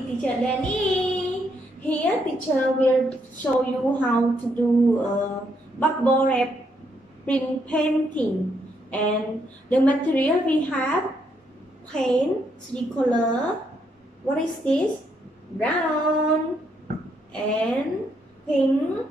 teacher Danny. Here teacher will show you how to do uh, bubble wrap print painting. And the material we have paint, three color. What is this? Brown and pink.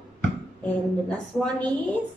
And the last one is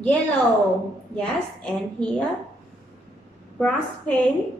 yellow. Yes, and here brass paint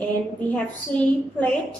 and we have three plate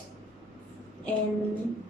and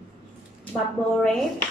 bubble wrap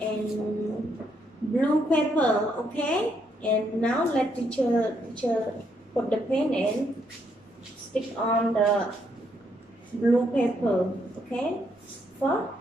and blue paper okay? And now let teacher teacher put the pen and stick on the blue paper okay? For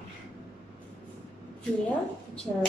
here teacher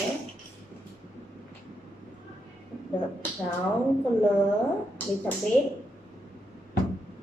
the brown color little bit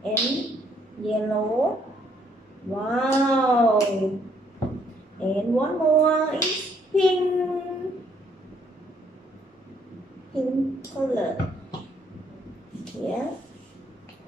and yellow wow. And one more is pink. Pink color. Yeah.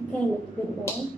Okay little bit more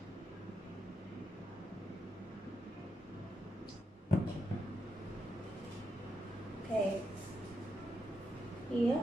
okay. Here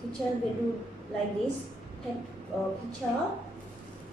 teacher will do like this. Take a picture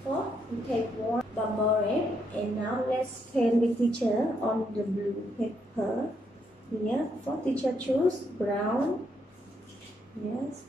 for we take one bubble wrap and now let's paint with teacher on the blue paper here. For teacher choose brown. Yes.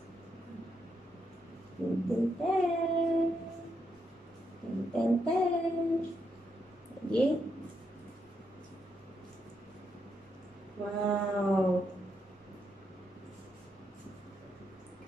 Ten ten ten yeah wow.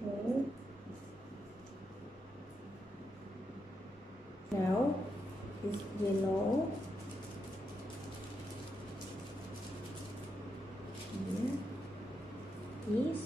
Okay is yellow. Here is.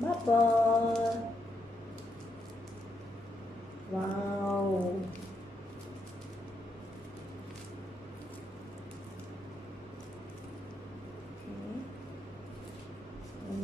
Bubble. Wow. Okay. One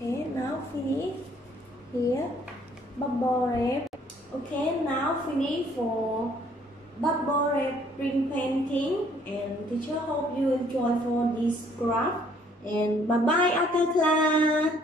okay now finish here. Bubble wrap. Okay now finish for bubble wrap print painting. And teacher hope you enjoy for this craft and bye bye otter class